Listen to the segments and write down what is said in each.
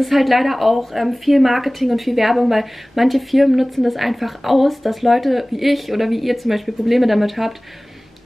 Es ist halt leider auch ähm, viel Marketing und viel Werbung, weil manche Firmen nutzen das einfach aus, dass Leute wie ich oder wie ihr zum Beispiel Probleme damit habt.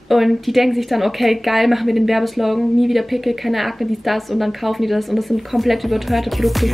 Und die denken sich dann, okay, geil, machen wir den Werbeslogan, nie wieder Pickel, keine Akne, dies, das und dann kaufen die das und das sind komplett überteuerte Produkte.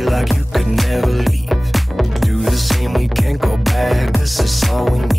Follow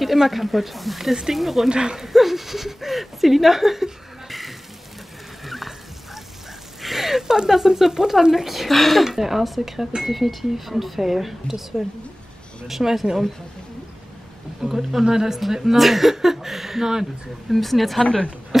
geht immer kaputt. Das Ding runter. Selina. Und das sind so Butternöckchen. Der erste Crepe ist definitiv ein Fail. Das will. Schmeiß ihn um. Oh Gott, oh nein, da ist ein Re Nein. Nein. Wir müssen jetzt handeln.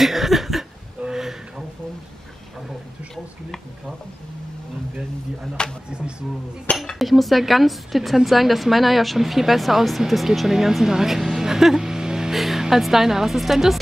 Ich muss ja ganz dezent sagen, dass meiner ja schon viel besser aussieht. Das geht schon den ganzen Tag. Als deiner. Was ist denn das?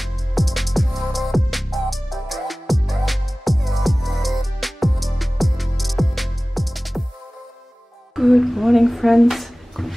Good morning, friends.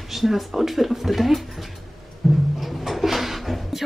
Schnelles Outfit of the day.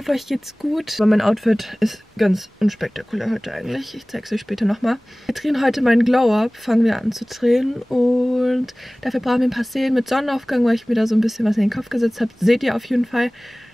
Hoffe, euch geht's gut. Aber mein Outfit ist ganz unspektakulär heute eigentlich. Ich zeige es euch später nochmal. Wir drehen heute meinen Glow-Up. Fangen wir an zu drehen. Und dafür brauchen wir ein paar Szenen mit Sonnenaufgang, weil ich mir da so ein bisschen was in den Kopf gesetzt habe. Seht ihr auf jeden Fall.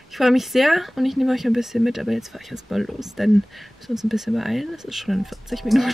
Ich freue mich sehr und ich nehme euch ein bisschen mit. Aber jetzt fahre ich erstmal los. Müssen wir uns ein bisschen beeilen. Es ist schon in 40 Minuten.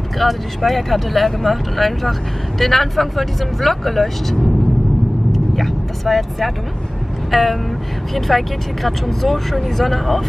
Habe gerade die Speicherkarte leer gemacht und einfach den Anfang von diesem Vlog gelöscht. Ja, das war jetzt sehr dumm. Ähm, auf jeden Fall geht hier gerade schon so schön die Sonne auf.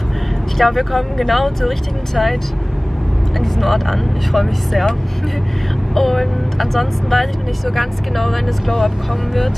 Ich glaube, wir kommen genau zur richtigen Zeit an diesen Ort an. Ich freue mich sehr. Und ansonsten weiß ich noch nicht so ganz genau, wann das Glow-Up kommen wird.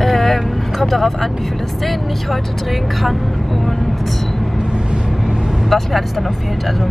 Ähm, kommt darauf an, wie viele Szenen ich heute drehen kann und was mir alles dann noch fehlt. Also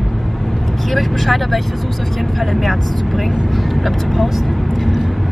ich gebe euch Bescheid, aber ich versuche es auf jeden Fall im März zu bringen oder zu posten.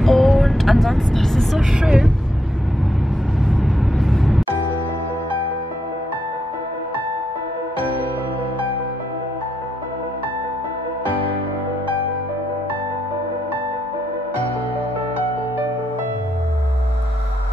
Und ansonsten, das ist so schön.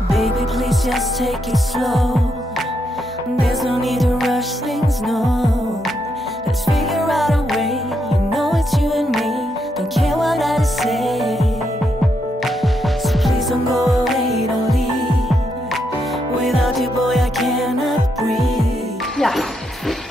Baby, please just take it slow. There's no need to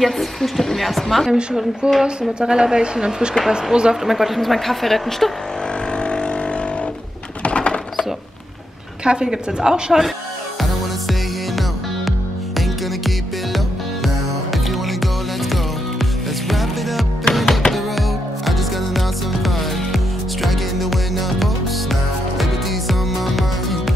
jetzt frühstücken wir erstmal. Wir haben schon einen Wurst, ein Mozzarella-Bällchen und frisch gepressten O-Saft. Oh mein Gott, ich muss meinen Kaffee retten. Stopp! So. Kaffee gibt es jetzt auch schon.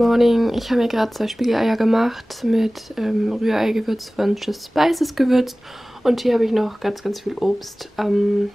Morning. Ich habe mir gerade zwei Spiegeleier gemacht mit ähm, Rührei-Gewürz von Just Spices gewürzt. Und hier habe ich noch ganz, ganz viel Obst. Ähm,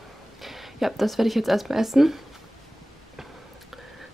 ja, das werde ich jetzt erstmal essen.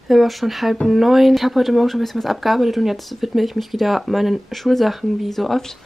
Wir haben auch schon halb neun. Ich habe heute Morgen schon ein bisschen was abgearbeitet und jetzt widme ich mich wieder meinen Schulsachen, wie so oft.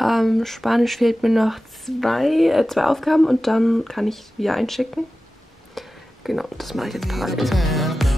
Ähm, Spanisch fehlt mir noch zwei, äh, zwei Aufgaben und dann kann ich wieder einschicken. Genau, das mache ich jetzt parallel.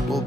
We'll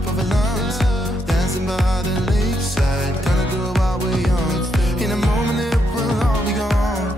top of our lungs. Dancing by the lakeside. Gonna do it while we're young. In a moment, it will all be gone.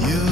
You,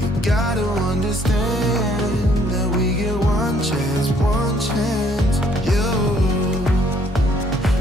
you gotta understand that we get one chance, one chance. You,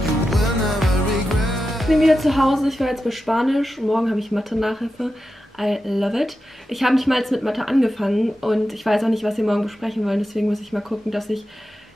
you will never regret. Ich bin wieder zu Hause. Ich war jetzt bei Spanisch. Morgen habe ich Mathe-Nachhilfe. I love it. Ich habe nicht mal jetzt mit Mathe angefangen und ich weiß auch nicht, was wir morgen besprechen wollen. Deswegen muss ich mal gucken, dass ich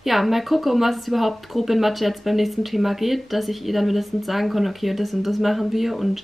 ja mal gucke, um was es überhaupt grob in Mathe jetzt beim nächsten Thema geht, dass ich ihr dann mindestens sagen kann, okay, das und das machen wir und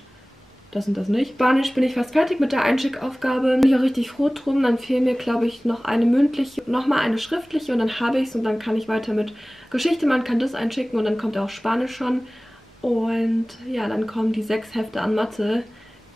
das und das nicht. Spanisch bin ich fast fertig mit der Einschickaufgabe. Bin ich auch richtig froh drum. Dann fehlen mir, glaube ich, noch eine mündliche, nochmal eine schriftliche und dann habe ich es und dann kann ich weiter mit Geschichte. Man kann das einschicken und dann kommt auch Spanisch schon. Und ja, dann kommen die sechs Hefte an Mathe,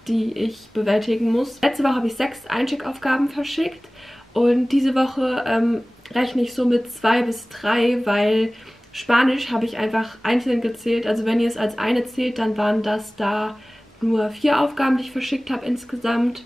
die ich bewältigen muss. Letzte Woche habe ich sechs Einschickaufgaben verschickt und diese Woche ähm, rechne ich so mit zwei bis drei, weil Spanisch habe ich einfach einzeln gezählt. Also wenn ihr es als eine zählt, dann waren das da nur vier Aufgaben, die ich verschickt habe insgesamt.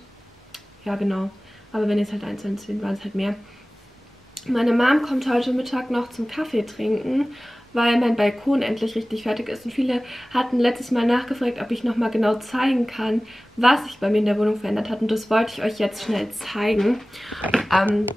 Ja, genau. Aber wenn ihr es halt einzeln zählt, waren es halt mehr. Meine Mom kommt heute Mittag noch zum Kaffee trinken, weil mein Balkon endlich richtig fertig ist. Und viele hatten letztes Mal nachgefragt, ob ich nochmal genau zeigen kann, was sich bei mir in der Wohnung verändert hat. Und das wollte ich euch jetzt schnell zeigen. Ähm,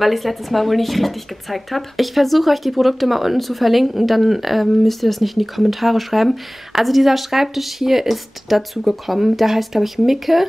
weil ich es letztes Mal wohl nicht richtig gezeigt habe. Ich versuche euch die Produkte mal unten zu verlinken, dann ähm, müsst ihr das nicht in die Kommentare schreiben. Also dieser Schreibtisch hier ist dazu gekommen. Der heißt, glaube ich, Micke.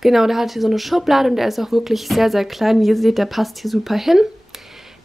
Genau, der hat hier so eine Schublade und der ist auch wirklich sehr, sehr klein. Wie ihr seht, der passt hier super hin.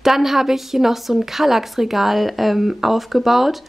Dann habe ich hier noch so ein Kallax-Regal ähm, aufgebaut.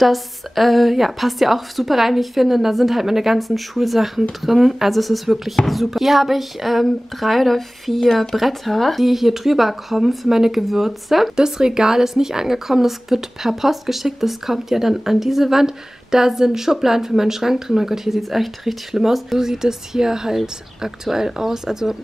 Das äh, ja, passt ja auch super rein, wie ich finde. Da sind halt meine ganzen Schulsachen drin. Also es ist wirklich super. Hier habe ich ähm, drei oder vier Bretter, die hier drüber kommen für meine Gewürze. Das Regal ist nicht angekommen. Das wird per Post geschickt. Das kommt ja dann an diese Wand. Da sind Schubladen für meinen Schrank drin. Oh Gott, hier sieht es echt richtig schlimm aus. So sieht es hier halt aktuell aus. Also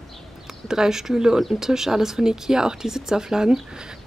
drei Stühle und ein Tisch. Alles von Ikea. Auch die Sitzauflagen.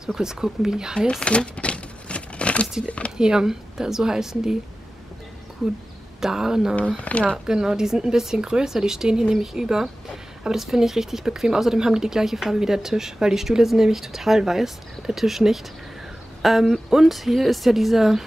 Mal kurz gucken, wie die heißen ist die, hier, da, so heißen die. Kudana. Ja, genau, die sind ein bisschen größer, die stehen hier nämlich über. Aber das finde ich richtig bequem. Außerdem haben die die gleiche Farbe wie der Tisch, weil die Stühle sind nämlich total weiß, der Tisch nicht. Ähm, und hier ist ja dieser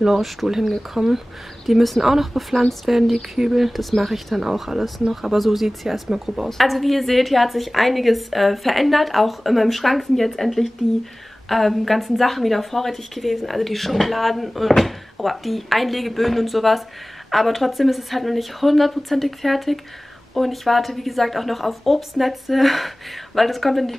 Lounge-Stuhl hingekommen. Die müssen auch noch bepflanzt werden, die Kübel. Das mache ich dann auch alles noch. Aber so sieht es hier erstmal grob aus. Also wie ihr seht, hier hat sich einiges äh, verändert. Auch in meinem Schrank sind jetzt endlich die ähm, ganzen Sachen wieder vorrätig gewesen, also die Schubladen und oh, die Einlegeböden und sowas. Aber trotzdem ist es halt noch nicht hundertprozentig fertig. Und ich warte, wie gesagt, auch noch auf Obstnetze, weil das kommt in die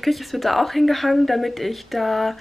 Küche, es wird da auch hingehangen, damit ich da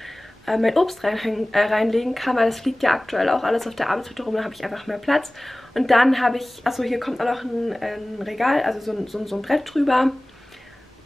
äh, mein Obst rein, äh, reinlegen kann, weil es liegt ja aktuell auch alles auf der Arbeitshütte rum, da habe ich einfach mehr Platz. Und dann habe ich, achso, hier kommt auch noch ein, ein Regal, also so so, so ein Brett drüber.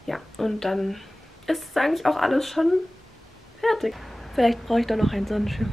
Ja, und dann ist es eigentlich auch alles schon Fertig. Vielleicht brauche ich da noch einen Sonnenschirm.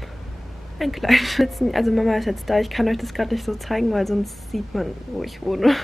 Ein kleinen. Also Mama ist jetzt da. Ich kann euch das gerade nicht so zeigen, weil sonst sieht man, wo ich wohne.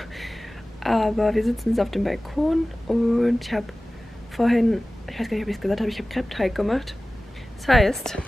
Aber wir sitzen jetzt auf dem Balkon und ich habe vorhin, ich weiß gar nicht, ob ich es gesagt habe, ich habe Kreppteig gemacht. Das heißt,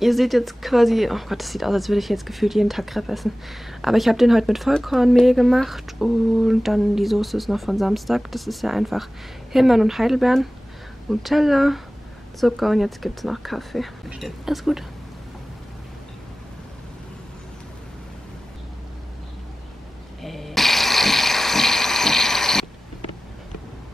ihr seht jetzt quasi, oh Gott, das sieht aus, als würde ich jetzt gefühlt jeden Tag Crepe essen. Aber ich habe den heute mit Vollkornmehl gemacht und dann die Soße ist noch von Samstag. Das ist ja einfach Himbeeren und Heidelbeeren. Nutella, Zucker und jetzt gibt es noch Kaffee. Alles gut.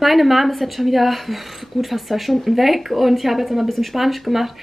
Meine Mom ist jetzt schon wieder gut fast zwei Stunden weg und ich habe jetzt noch mal ein bisschen Spanisch gemacht.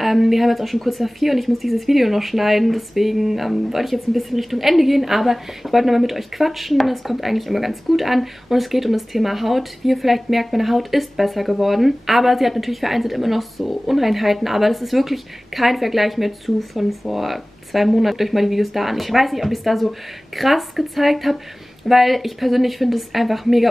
Ähm, wir haben jetzt auch schon kurz nach vier und ich muss dieses Video noch schneiden. Deswegen ähm, wollte ich jetzt ein bisschen Richtung Ende gehen. Aber ich wollte nochmal mit euch quatschen. Das kommt eigentlich immer ganz gut an. Und es geht um das Thema Haut. Wie ihr vielleicht merkt, meine Haut ist besser geworden. Aber sie hat natürlich vereinzelt immer noch so Unreinheiten. Aber das ist wirklich kein Vergleich mehr zu von vor zwei Monaten durch meine Videos da an. Ich weiß nicht, ob ich es da so krass gezeigt habe weil ich persönlich finde es einfach mega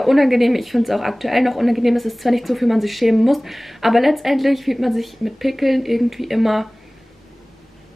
unangenehm. Ich finde es auch aktuell noch unangenehm. Es ist zwar nicht so viel, man sich schämen muss, aber letztendlich fühlt man sich mit Pickeln irgendwie immer...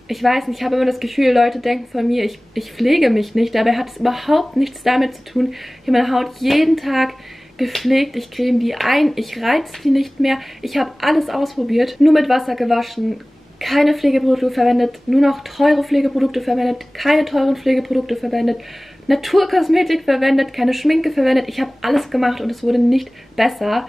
Ich weiß nicht, ich habe immer das Gefühl, Leute denken von mir, ich, ich pflege mich nicht. Dabei hat es überhaupt nichts damit zu tun. Ich habe meine Haut jeden Tag gepflegt, ich creme die ein, ich reize die nicht mehr. Ich habe alles ausprobiert, nur mit Wasser gewaschen, keine Pflegeprodukte verwendet, nur noch teure Pflegeprodukte verwendet, keine teuren Pflegeprodukte verwendet. Naturkosmetik verwendet, keine Schminke verwendet. Ich habe alles gemacht und es wurde nicht besser.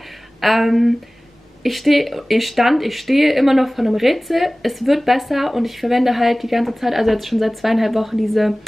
Ähm, ich, steh, ich stand, ich stehe immer noch vor einem Rätsel. Es wird besser und ich verwende halt die ganze Zeit, also jetzt schon seit zweieinhalb Wochen, diese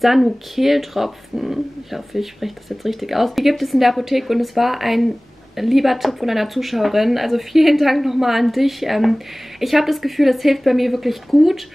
Sanukel-Tropfen. Ich hoffe, ich spreche das jetzt richtig aus. Die gibt es in der Apotheke und es war ein lieber Tipp von einer Zuschauerin. Also vielen Dank nochmal an dich. Ähm, ich habe das Gefühl, das hilft bei mir wirklich gut.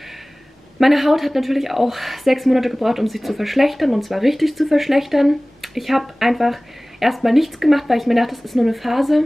Meine Haut hat natürlich auch sechs Monate gebraucht, um sich zu verschlechtern und zwar richtig zu verschlechtern. Ich habe einfach erstmal nichts gemacht, weil ich mir dachte, das ist nur eine Phase.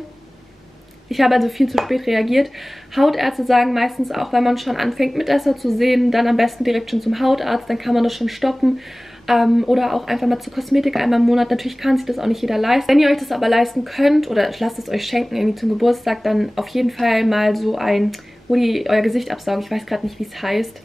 Ich habe also viel zu spät reagiert. Hautärzte sagen meistens auch, wenn man schon anfängt Mitesser zu sehen, dann am besten direkt schon zum Hautarzt, dann kann man das schon stoppen. Ähm, oder auch einfach mal zur Kosmetik einmal im Monat. Natürlich kann sich das auch nicht jeder leisten. Wenn ihr euch das aber leisten könnt oder lasst es euch schenken irgendwie zum Geburtstag, dann auf jeden Fall mal so ein, wo die euer Gesicht absaugen. Ich weiß gerade nicht, wie es heißt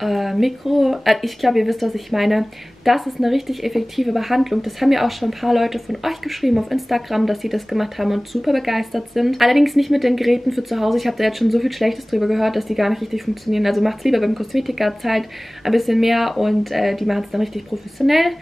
äh, Mikro, äh, ich glaube, ihr wisst, was ich meine. Das ist eine richtig effektive Behandlung. Das haben ja auch schon ein paar Leute von euch geschrieben auf Instagram, dass sie das gemacht haben und super begeistert sind. Allerdings nicht mit den Geräten für zu Hause. Ich habe da jetzt schon so viel Schlechtes drüber gehört, dass die gar nicht richtig funktionieren. Also macht es lieber beim Kosmetiker, Zeit ein bisschen mehr und äh, die machen es dann richtig professionell.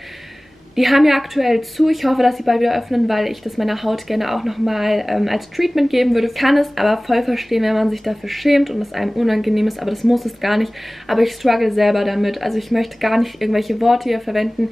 Die haben ja aktuell zu. Ich hoffe, dass sie bald wieder öffnen, weil ich das meiner Haut gerne auch nochmal ähm, als Treatment geben würde. Kann es aber voll verstehen, wenn man sich dafür schämt und es einem unangenehm ist. Aber das muss es gar nicht. Aber ich struggle selber damit. Also ich möchte gar nicht irgendwelche Worte hier verwenden.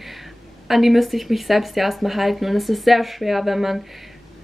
An die müsste ich mich selbst ja erstmal halten. Und es ist sehr schwer, wenn man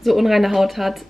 so unreine Haut hat.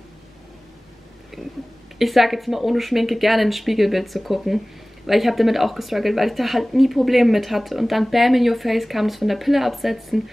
Ich sage jetzt mal ohne Schminke gerne ins Spiegelbild zu gucken weil ich habe damit auch gestruggelt, weil ich da halt nie Probleme mit hatte. Und dann Bam in your face kam das von der Pille absetzen.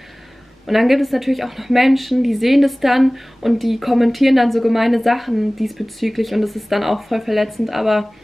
Und dann gibt es natürlich auch noch Menschen, die sehen das dann und die kommentieren dann so gemeine Sachen diesbezüglich und das ist dann auch voll verletzend. Aber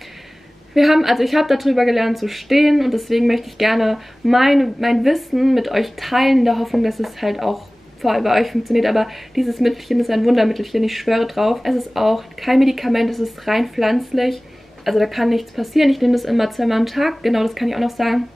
wir haben, also ich habe darüber gelernt zu stehen und deswegen möchte ich gerne mein, mein Wissen mit euch teilen, in der Hoffnung, dass es halt auch vor allem bei euch funktioniert. Aber dieses Mittelchen ist ein Wundermittelchen, ich schwöre drauf. Es ist auch kein Medikament, es ist rein pflanzlich. Also da kann nichts passieren. Ich nehme das immer zweimal am Tag. Genau, das kann ich auch noch sagen.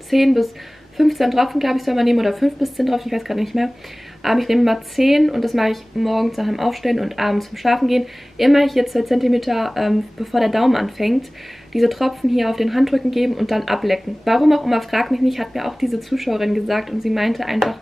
10 bis 15 Tropfen, glaube ich, soll man nehmen. Oder 5 bis 10 Tropfen, ich weiß gerade nicht mehr. Aber ich nehme immer 10 und das mache ich morgens nach dem Aufstehen und abends zum Schlafen gehen. Immer hier 2 cm, ähm, bevor der Daumen anfängt, diese Tropfen hier auf den Handrücken geben und dann ablecken. Warum auch immer, frag mich nicht, hat mir auch diese Zuschauerin gesagt und sie meinte einfach,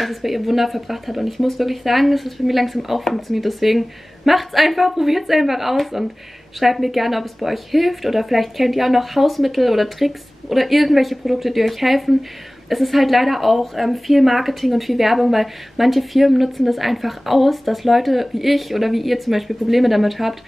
dass es bei ihr Wunder verbracht hat. Und ich muss wirklich sagen, dass es bei mir langsam auch funktioniert. Deswegen macht's einfach, probiert es einfach aus und schreibt mir gerne, ob es bei euch hilft. Oder vielleicht kennt ihr auch noch Hausmittel oder Tricks oder irgendwelche Produkte, die euch helfen. Es ist halt leider auch ähm, viel Marketing und viel Werbung, weil manche Firmen nutzen das einfach aus, dass Leute wie ich oder wie ihr zum Beispiel Probleme damit habt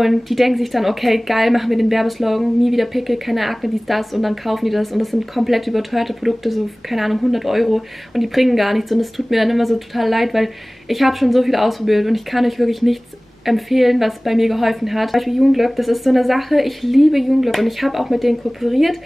und die denken sich dann, okay, geil, machen wir den Werbeslogan, nie wieder Pickel, keine Akne, dies, das und dann kaufen die das. Und das sind komplett überteuerte Produkte, so, keine Ahnung, 100 Euro. Und die bringen gar nichts. Und das tut mir dann immer so total leid, weil ich habe schon so viel ausprobiert und ich kann euch wirklich nichts empfehlen, was bei mir geholfen hat. Beispiel Jugendglück, das ist so eine Sache, ich liebe Jugendglück und ich habe auch mit denen kooperiert.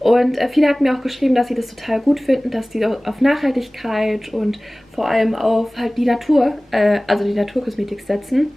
Und äh, viele hatten mir auch geschrieben, dass sie das total gut finden, dass die auf Nachhaltigkeit und vor allem auf halt die Natur, äh, also die Naturkosmetik setzen.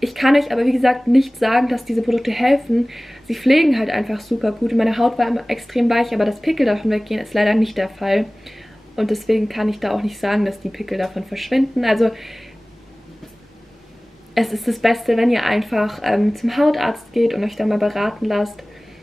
Ich kann euch aber wie gesagt nicht sagen, dass diese Produkte helfen. Sie pflegen halt einfach super gut. Meine Haut war extrem weich, aber das Pickel davon weggehen ist leider nicht der Fall. Und deswegen kann ich da auch nicht sagen, dass die Pickel davon verschwinden. Also es ist das Beste, wenn ihr einfach ähm, zum Hautarzt geht und euch da mal beraten lasst.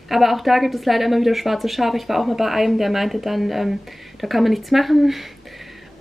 Aber auch da gibt es leider immer wieder schwarze Schafe. Ich war auch mal bei einem, der meinte dann, ähm, da kann man nichts machen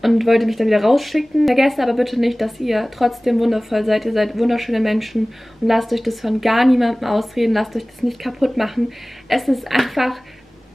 und wollte mich dann wieder rausschicken. Vergesst aber bitte nicht, dass ihr trotzdem wundervoll seid. Ihr seid wunderschöne Menschen und lasst euch das von gar niemandem ausreden. Lasst euch das nicht kaputt machen. Es ist einfach,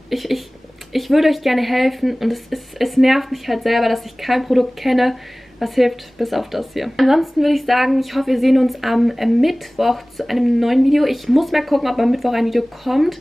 ich, ich, ich würde euch gerne helfen und es, ist, es nervt mich halt selber, dass ich kein Produkt kenne, was hilft, bis auf das hier. Ansonsten würde ich sagen, ich hoffe, wir sehen uns am Mittwoch zu einem neuen Video. Ich muss mal gucken, ob am Mittwoch ein Video kommt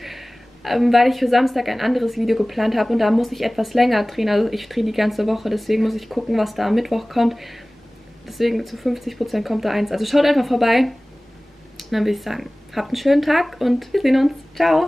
ähm, weil ich für Samstag ein anderes Video geplant habe und da muss ich etwas länger drehen. Also ich drehe die ganze Woche, deswegen muss ich gucken, was da am Mittwoch kommt. Deswegen zu 50% kommt da eins. Also schaut einfach vorbei. Und dann würde ich sagen, habt einen schönen Tag und wir sehen uns. Ciao!